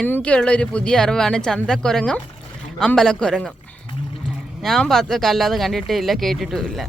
എനിക്കുള്ള ഒരു പുതിയ അറിവാണ് ചന്തക്കുരങ്ങും അമ്പലക്കുരങ്ങും. ഞാൻ പത്ത് അല്ലാതെ കണ്ടിട്ടില്ല കേട്ടിട്ടുമില്ല.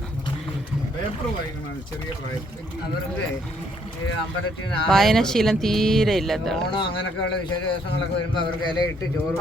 വായനാശീലം തീരെ ഇല്ലാത്ത അങ്ങനെയൊക്കെയുള്ള വിശേഷ ദിവസങ്ങളൊക്കെ വരുമ്പോൾ അവർക്ക് ഇലയിട്ട് ചോറ്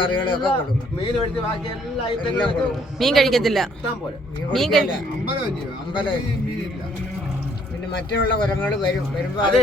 കറികളൊക്കെ കൊടുക്കും. മീൻ ഒഴിച്ച് ബാക്കി എല്ലാം ഐറ്റങ്ങളും മീൻ കഴിക്കത്തില്ല. മീൻ കഴിക്കും പിന്നെ മറ്റുള്ള കുരങ്ങൾ വരും. വരുമ്പോൾ അതെ.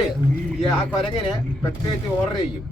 ഈ ആ കൊരങ്ങനെ പ്രത്യേകിച്ച് ഓർഡർ ചെയ്യും.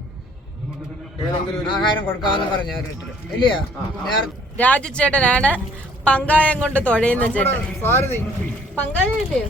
ആഹാരം കൊടുക്കാമെന്ന് പറഞ്ഞു അവരിട്ട് ഇല്ലയോ? നേരത്തെ രാജു ചേട്ടനാണ് പങ്കായം കൊണ്ട് തുഴയുന്ന ചേട്ടൻ. പങ്കായം ഇല്ലേ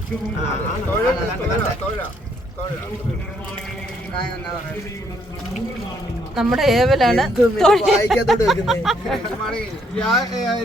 നമ്മുടെ ഏവലാണ്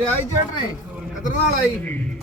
രാജു ചേട്ടനെ എത്ര നാളായി?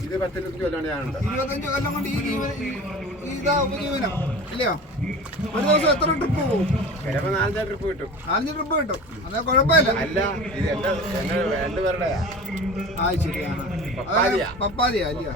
ഇരുപത്തഞ്ച് കൊല്ലം കൊണ്ട് ഈ ജീവൻ ഈ- ഈ ഇതാ ഉപജീവനം. ഇല്ലയോ? ഒരു ദിവസം എത്ര ട്രിപ്പ് പോകും? നാലഞ്ചാം ട്രിപ്പ് കിട്ടും. നാലഞ്ച് ട്രിപ്പ് കിട്ടും. അതെ കുഴപ്പമില്ല. അല്ല ഇത് ആ ശരിയാണ്. പപ്പാതിയാ. പപ്പാതിയാ അല്ലയോ?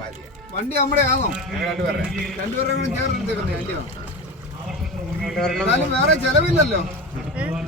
വണ്ടി നമ്മുടെ ആണോ? രണ്ടുപേരുടെ രണ്ടുപേരും കൂടെ ചേർന്നെടുത്തേക്കുന്നേ അല്ലയോ? എന്നാലും വേറെ ചെലവില്ലല്ലോ.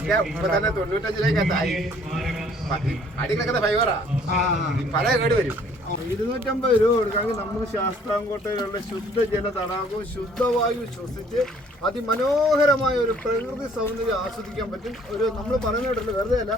തൊണ്ണൂറ്റഞ്ചിലേക്ക് ഇപ്പൊ തന്നെ തൊണ്ണൂറ്റഞ്ചിലേക്കത്തായി അടികളൊക്കെ ഫൈവറാ ആ. പല കേട് വരും. ഇരുന്നൂറ്റമ്പത് രൂപ കൊടുക്കാമെങ്കിൽ നമുക്ക് ശാസ്താംകോട്ടയിലുള്ള ശുദ്ധജല തടാകവും ശുദ്ധവായു ശ്വസിച്ച് അതിമനോഹരമായ ഒരു പ്രകൃതി സൗന്ദര്യം ആസ്വദിക്കാൻ പറ്റും. ഒരു നമ്മൾ പറഞ്ഞിട്ടുണ്ട് വെറുതെ അല്ല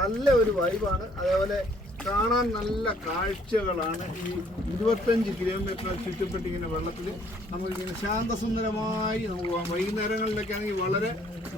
നല്ല ഒരു വൈബാണ് അതേപോലെ കാണാൻ നല്ല കാഴ്ചകളാണ് ഈ ഇരുപത്തഞ്ച് കിലോമീറ്റർ ചുറ്റപ്പെട്ടിങ്ങനെ വെള്ളത്തിൽ നമുക്കിങ്ങനെ ശാന്തസുന്ദരമായി നമുക്ക് പോകാം. വൈകുന്നേരങ്ങളിലൊക്കെ ആണെങ്കിൽ വളരെ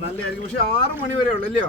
നല്ലതായിരിക്കും. പക്ഷെ ആറ് മണി വരെ ഉള്ളു അല്ലയോ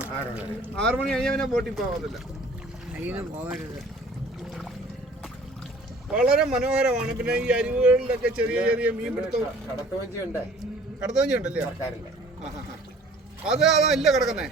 ആറ് മണി കഴിഞ്ഞാൽ പിന്നെ ബോട്ടിൽ നിന്ന് പോകരുത്. വളരെ മനോഹരമാണ്. പിന്നെ ഈ അരിവുകളിലൊക്കെ ചെറിയ ചെറിയ കടത്തുവഞ്ചി ഉണ്ട് കടത്തുവഞ്ചി ഉണ്ടല്ലേ. അത് അതാ ഇല്ല കിടക്കുന്നേ?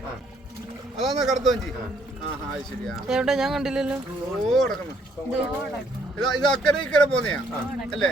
അതാണോ കടത്തുവഞ്ചി? എവിടെ? ഞാൻ കണ്ടില്ലല്ലോ. ഓ കിടക്കുന്നു. ഇതാ ഇത് അക്കരെ ഇക്കരെ പോന്നെയാ? അല്ലേ?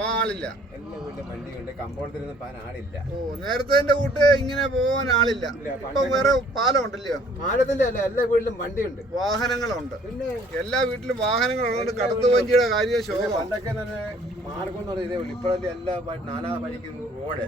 പാളില്ല. എല്ലാ വീട്ടിലും വണ്ടിയുണ്ട് കമ്പോളത്തിലൊന്നും പാൻ ആളില്ല ഓ നേരത്തെ കൂട്ട് ഇങ്ങനെ പോകാൻ ആളില്ല. ഇപ്പൊ വേറെ പാലം ഉണ്ടല്ലോ പാലത്തിന്റെ അല്ല എല്ലാ വീട്ടിലും വണ്ടിയുണ്ട്. വാഹനങ്ങളുണ്ട്. പിന്നെ എല്ലാ വീട്ടിലും വാഹനങ്ങളുണ്ട് കടത്തു വഞ്ചിയുടെ കാര്യം ശോഭ. പണ്ടൊക്കെ തന്നെ മാർഗം എന്ന് പറയുന്നതേ ഉള്ളൂ. ഇപ്പോഴത്തെ എല്ലാ നാലാ വഴിക്കും റോഡ്.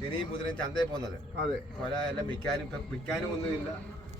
ശനിയും ബുധനും ചന്തയിൽ പോകുന്നത്. അതെ. കൊല എല്ലാം വിൽക്കാനും ഇപ്പൊ വിൽക്കാനും ഒന്നുമില്ല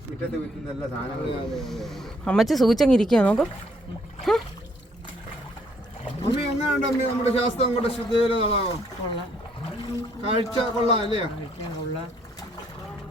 മുറ്റത്ത് വിൽക്കുന്ന എല്ലാ സാധനങ്ങളും അമ്മച്ചി സൂചങ്ങിരിക്കുക നോക്കും. അമ്മി എങ്ങനെയുണ്ട് അമ്മി? നമ്മുടെ ശാസ്ത്രം കൊണ്ട് ശുദ്ധജല തടാകം കൊള്ളാം. കാഴ്ച കൊള്ളാം അല്ലേ?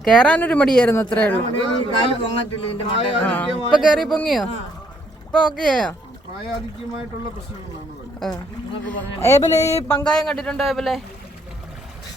കേറാനൊരു മടിയായിരുന്നു അത്രേ ഉള്ളൂ. കാൽ പൊങ്ങത്തില്ല ഇതിന്റെ മണ്ട? പ്രായാധിക്യമായ- ഇപ്പൊ കേറി പൊങ്ങിയോ? ഇപ്പൊ ഓക്കെയോ പ്രായാധിക്യമായിട്ടുള്ള പ്രശ്നങ്ങളാണ്. ഏബലെ ഈ പങ്കായം കണ്ടിട്ടുണ്ടോ ഏബലെ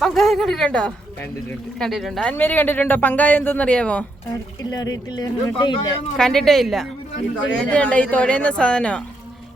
പങ്കായം കണ്ടിട്ടുണ്ടോ? കണ്ടിട്ടുണ്ട്. കണ്ടിട്ടുണ്ടോ? അന്മേരി കണ്ടിട്ടുണ്ടോ? പങ്കായം എന്തെന്നറിയാമോ? കണ്ടിട്ടേ ഇല്ല. ഇത് കണ്ട ഈ തുഴയുന്ന സാധനം?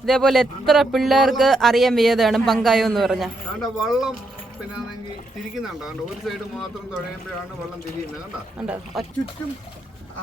ഇതേപോലെ എത്ര പിള്ളേർക്ക് അറിയാൻ വയ്യാതാണ് പങ്കായം എന്ന് പറഞ്ഞ? അതുകൊണ്ട് വള്ളം പിന്നെ ആണെങ്കിൽ തിരിക്കുന്നുണ്ടോ ഒരു സൈഡ് മാത്രം തുഴയുമ്പോഴാണ് വെള്ളം തിരിയുന്നത്. കണ്ടോ? കണ്ടോ? ചുറ്റും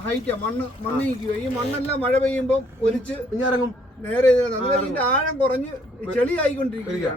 ഹൈറ്റാ മണ്ണ് ഈ മണ്ണെല്ലാം മഴ പെയ്യുമ്പോൾ ഒലിച്ച് ഇറങ്ങും നേരെ ഇതിന്റെ ആഴം കുറഞ്ഞ്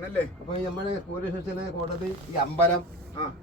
അല്ലേ? അപ്പൊ നമ്മുടെ പോലീസ് സ്റ്റേഷന് കോടതി ഈ അമ്പലം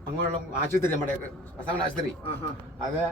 അങ്ങനെയുള്ള ആശുപത്രി നമ്മുടെ കസാമൻ ആശുപത്രി. അത്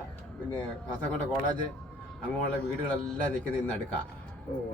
പിന്നെ കാസർഗോഡ് കോളേജ് അങ്ങനെയുള്ള വീടുകളെല്ലാം നിൽക്കുന്ന ഇന്ന് അടുക്ക.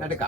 നടുക്ക.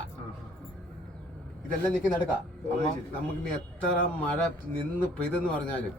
ഇതെല്ലാം നിൽക്കുന്ന നടുക്ക. അമ്മ നമുക്ക് ഇനി എത്ര മഴ നിന്ന് പെയ്തെന്ന് പറഞ്ഞാലും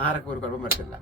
ആരൊക്കെ ഒരു കുഴപ്പം പറ്റില്ല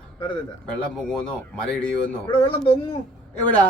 വെള്ളം പൊങ്ങുമെന്നോ മല ഇടിയുമെന്നോ. ഇവിടെ വെള്ളം പൊങ്ങു. എവിടാ?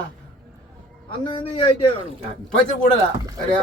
ഈ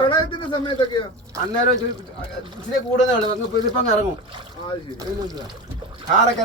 പ്രളയത്തിന്റെ സമയത്തൊക്കെയോ? അന്നേരം ഇച്ചിരി കൂടുതലേ ഉള്ളൂ. അങ്ങ് ഇതിപ്പം ഇറങ്ങും? കാറൊക്കെ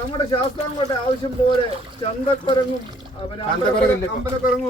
നമ്മുടെ ശാസ്താംകോട്ടെ ആവശ്യം പോലെ ചന്തക്കുരങ്ങും ഉണ്ടായിരുന്നു അമ്പലക്കുറങ്ങ്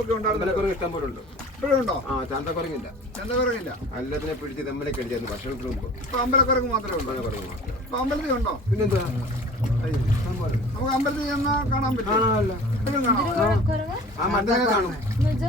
ഇഷ്ടം പോലെ ഉണ്ട് ഇപ്പോഴും ഉണ്ടോ ആ ചന്തക്കുറങ്ങില്ല ചന്തക്കുരങ്ങില്ല. എല്ലാത്തിനെ പിടിച്ച് തമ്മിലേക്ക് ഭക്ഷണത്തിന് മുമ്പ്. ഇപ്പൊ അമ്പലക്കുരങ്ങ് മാത്രമേ ഉള്ളൂ. അമ്പലക്കുറങ്ങ് മാത്രം ഇപ്പൊ അമ്പലത്തിൽ ഉണ്ടോ? പിന്നെന്താ നമുക്ക് അമ്പലത്തിൽ ചെന്നാൽ കാണാൻ പറ്റും. കാണാമല്ലോ. ആ കാണും.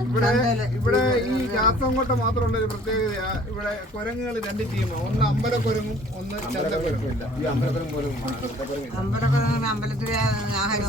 ഇവിടെ ഇവിടെ ഈ ശാസ്താംകോട്ട മാത്രമുള്ള ഒരു പ്രത്യേകത ഇവിടെ കുരങ്ങുകൾ രണ്ട് ടീമാണ് ഒന്ന് അമ്പലക്കുരങ്ങും ഒന്ന് ചന്തക്കുരങ്ങും. ഇല്ല ഈ അമ്പലക്കുറം പോലും ചന്തക്കുറങ്ങില്ല അമ്പലമൊക്കെ അങ്ങനെ അമ്പലത്തിലെ ആഹാരം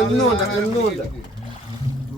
എന്നും ഉണ്ട് എന്നും ഉണ്ട്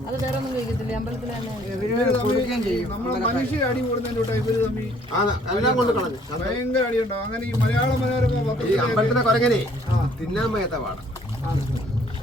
അത് വേറെ ഒന്നും മനുഷ്യ അടി കൂടുന്നതിന്റെ കൂട്ടാ ഇവർ തമ്മിൽ ഭയങ്കര അടിയുണ്ടാവും. അങ്ങനെ ഈ മലയാള മനോരമ ഈ അമ്പലത്തിലെ കുരങ്ങനെ. തിന്നാൻ വയ്യാത്ത.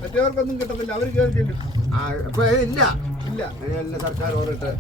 മറ്റവർക്കൊന്നും കിട്ടത്തില്ല അവർ കേൾക്കില്ല ചെല്ലും ആ ഇപ്പൊ ഇല്ല. ഇല്ല. സർക്കാർ ഓറിട്ട്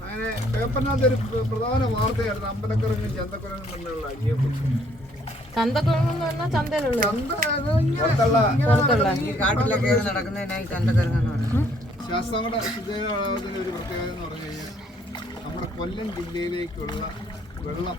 അങ്ങനെ പേപ്പറിനകത്ത് ഒരു പ്രധാന വാർത്തയായിരുന്നു അമ്പലക്കുരങ്ങും ചന്തക്കുരങ്ങും തമ്മിലുള്ള എന്ന് പറഞ്ഞാൽ ചന്തയിലുള്ള കാട്ടിലൊക്കെ ചന്തക്കറങ്ങെന്ന് പറയുന്നത്. ശാസ്താംകോട്ട ശുദ്ധജലത്തിന്റെ ഒരു പ്രത്യേകത എന്ന് പറഞ്ഞു കഴിഞ്ഞാൽ നമ്മുടെ കൊല്ലം ജില്ലയിലേക്കുള്ള വെള്ളം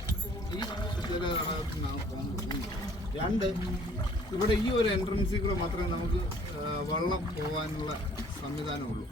ഈ ശുദ്ധജല തടാകത്തിൽ നിന്നാണ് പോകുന്നത്. രണ്ട് ഇവിടെ ഈ ഒരു എൻട്രൻസിൽ കൂടെ മാത്രമേ നമുക്ക് വെള്ളം പോകാനുള്ള സംവിധാനമുള്ളൂ.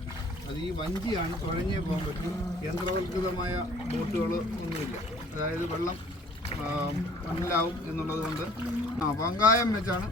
അത് ഈ വഞ്ചിയാണ് തുഴഞ്ഞേ പോകാൻ പറ്റും. യന്ത്രവൽകൃതമായ ബോട്ടുകൾ ഒന്നുമില്ല. അതായത് വെള്ളം മണ്ണിലാവും എന്നുള്ളത് കൊണ്ട് ആ പങ്കായം വെച്ചാണ്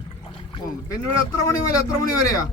പോകുന്നത്. പിന്നെ ഇവിടെ എത്ര മണി വരെ എത്ര മണി വരെയാ?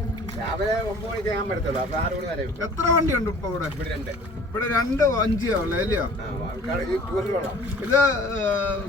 രാവിലെ ഒമ്പത് മണിക്ക് ഞാൻ പറ്റത്തുള്ളൂ അപ്പൊ ആറ് മണി വരെ എത്ര വണ്ടിയുണ്ട് ഇപ്പൊ ഇവിടെ? ഇവിടെ രണ്ട്. ഇവിടെ രണ്ട് വഞ്ചിയാ ഉള്ളത് അല്ലയോ? ഇത്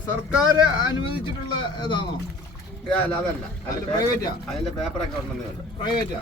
സർക്കാർ അനുവദിച്ചിട്ടുള്ള ഇതാണോ അല്ല അതല്ല. അത് പ്രൈവറ്റാ അതിന്റെ പേപ്പറൊക്കെ ഉണ്ടെന്നേ ഉള്ളൂ പ്രൈവറ്റാ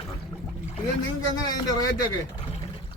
ഇത് നിങ്ങൾക്ക് എങ്ങനെ അതിന്റെ റേറ്റ് ഒക്കെ?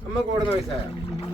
നമുക്ക് ഓടുന്ന പൈസ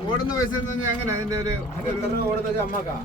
ഓടുന്ന പൈസ എന്ന് പറഞ്ഞാൽ എങ്ങനെ അതിന്റെ ഒരു എത്ര ഓടുന്നത് അമ്മക്കാ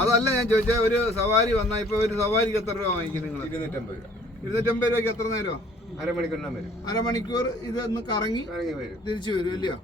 അതല്ല ഞാൻ ചോദിച്ച ഒരു സവാരി വന്നാൽ ഇപ്പൊ ഒരു സവാരിക്ക് എത്ര രൂപ വാങ്ങിക്കും നിങ്ങൾ ഇരുന്നൂറ്റമ്പത് രൂപ. ഇരുന്നൂറ്റമ്പത് രൂപയ്ക്ക് എത്ര നേരം അരമണിക്കൂറിനാ വരും അരമണിക്കൂർ ഇത് ഒന്ന് കറങ്ങി ഇറങ്ങി വരും. തിരിച്ചു വരും ഇല്ലയോ?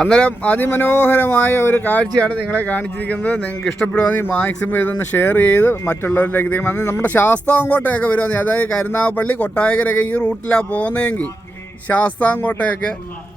അന്നേരം അതിമനോഹരമായ ഒരു കാഴ്ചയാണ് നിങ്ങളെ കാണിച്ചിരിക്കുന്നത്. നിങ്ങൾക്ക് ഇഷ്ടപ്പെടുവാണെങ്കിൽ മാക്സിമം ഇതൊന്ന് ഷെയർ ചെയ്ത് മറ്റുള്ളവരിലേക്ക് എത്തിക്കണം അന്ന് നമ്മുടെ ശാസ്താംകോട്ടയൊക്കെ വരുവാണെങ്കിൽ അതായത് കരുനാഗപ്പള്ളി കൊട്ടായകരൊക്കെ ഈ റൂട്ടിലാണ് പോകുന്നതെങ്കിൽ ശാസ്താംകോട്ടയൊക്കെ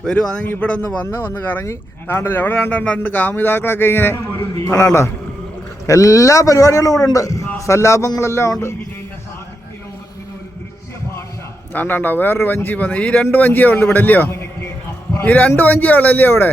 വരുവാണെങ്കിൽ ഇവിടെ ഒന്ന് വന്ന് ഒന്ന് കറങ്ങി താണ്ടല്ലോ? അവിടെ രണ്ട് രണ്ട് കാമിതാക്കളൊക്കെ ഇങ്ങനെ കാണാണ്ടോ എല്ലാ പരിപാടികളും ഇവിടെ ഉണ്ട്. സല്ലാപങ്ങളെല്ലാം ഉണ്ട്. താണ്ടാണ്ടോ വേറൊരു വഞ്ചി വന്ന്. ഈ രണ്ട് വഞ്ചിയേ ഉള്ളൂ ഇവിടെ അല്ലയോ ഈ രണ്ട് വഞ്ചിയേ അവിടെ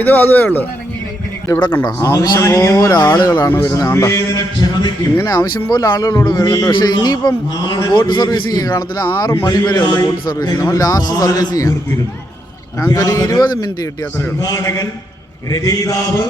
ഇതും അതുമേ ഉള്ളൂ. ഇവിടെ കണ്ടോ? ആവശ്യം പോലെ ആളുകളാണ് വരുന്നത്. കണ്ടോ? ഇങ്ങനെ ആവശ്യം പോലെ ആളുകളോട് വരുന്നുണ്ട്. പക്ഷേ ഇനിയിപ്പം ബോട്ട് സർവീസിങ് കാണത്തില്ല. ആറ് മണി വരെ ഉള്ളൂ ബോട്ട് സർവീസിങ്. നമ്മൾ ലാസ്റ്റ് സർവീസിങ് ഞങ്ങൾക്ക് ഒരു ഇരുപത് മിനിറ്റ് കിട്ടി അത്രയേ ഉള്ളൂ. രചയിതാവ്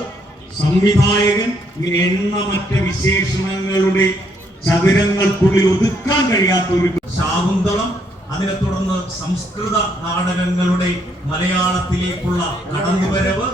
സംവിധായകൻ ഇങ്ങനെ എണ്ണമറ്റ വിശേഷണങ്ങളുടെ ചതുരങ്ങൾക്കുള്ളിൽ ഒതുക്കാൻ കഴിയാത്ത ഒരു ശാകുന്തളം അതിനെ തുടർന്ന് സംസ്കൃത നാടകങ്ങളുടെ മലയാളത്തിലേക്കുള്ള കടന്നുവരവ്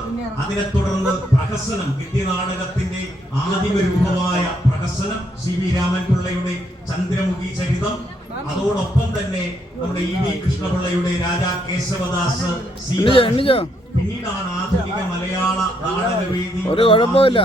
അതിനെ തുടർന്ന് പ്രഹസനം ഗദ്യനാടകത്തിന്റെ ആദിമ രൂപമായ പ്രഹസനം സി വി രാമൻപിള്ളയുടെ ചന്ദ്രമുഖി ചരിതം. അതോടൊപ്പം തന്നെ നമ്മുടെ ഇ വി കൃഷ്ണപിള്ളയുടെ രാജാ കേശവദാസ് എണ്ണിച്ചോ, ഒരു കുഴപ്പമില്ല.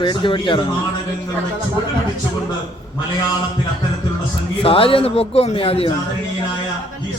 പേടിച്ച് പേടിച്ച് നാടകങ്ങളുടെ ചുവട് പിടിച്ചുകൊണ്ട് മലയാളത്തിൽ അത്തരത്തിലുള്ള സംഗീത സാരി ഒന്ന് പൊക്കും ആദ്യം.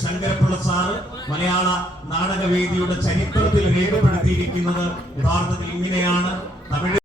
ശങ്കരപ്പിള്ള സാറ് മലയാള നാടകവേദിയുടെ ചരിത്രത്തിൽ രേഖപ്പെടുത്തിയിരിക്കുന്നത് യഥാർത്ഥത്തിൽ ഇങ്ങനെയാണ്. തമിഴ്